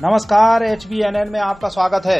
नमस्कार एच में आपका स्वागत है।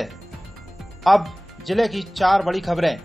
अब ज़िले की चार बड़ी खबरें।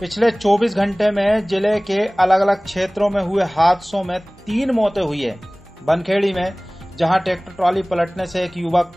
पिछले 24 घंटे में ज़िले के अलग अलग क्षेत्रों में हुए हादसों में तीन मौतें हुई है। बनखेड़ी में, जहाँ ट्रैक्टर ट्रॉली पलटने से एक युवक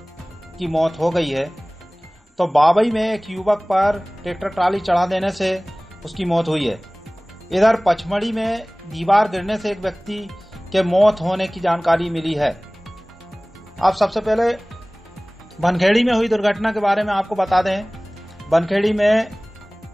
की मौत हो गई है तो बाबई में एक युवक पर ट्रैक्टर ट्रॉली चढ़ा देने से उसकी मौत हुई है। इधर पचमढ़ी में दीवार गिरने से एक व्यक्ति के मौत होने की जानकारी मिली है। अब सबसे पहले बनखेड़ी में हुई दुर्घटना के बारे में आपको बता दें। बनखेड़ी में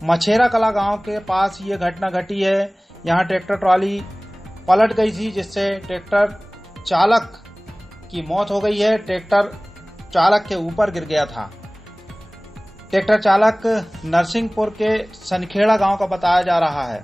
मछेरा कला गाँव के पास ये घटना घटी है। यहाँ ट्रैक्टर ट्रॉली पलट गई थी, जिससे ट्रैक्टर चालक की मौत हो गई है। ट्रैक्टर चालक के ऊपर गिर गया था। ट्रैक्टर चालक नरसिंहपुर के सनखेड़ा गाँव का बताया जा रहा है।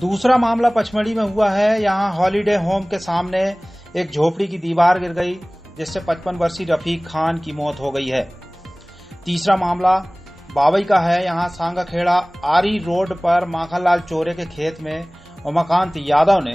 दूसरा मामला पचमढ़ी में हुआ है। यहाँ हॉलीडे होम के सामने एक झोपड़ी की दीवार गिर गई। जिससे 55 वर्षीय रफीक खान की मौत हो गई है। तीसरा मामला बाबई का है। यहाँ सांगाखेड़ा आरी रोड पर माखनलाल चोरे के खेत में उमाकांत यादव ने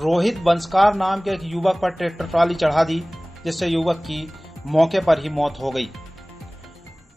रोहित बंसकार नाम के एक युवक पर ट्रैक्टर ट्राली चढ़ा दी, जिससे युवक की मौके पर ही मौत हो गई।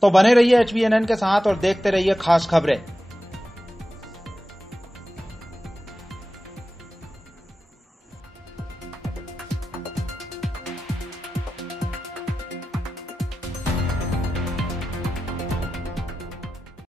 तो बने रहिए एचबीएनएन के साथ और देखते रहिए खास खबरें।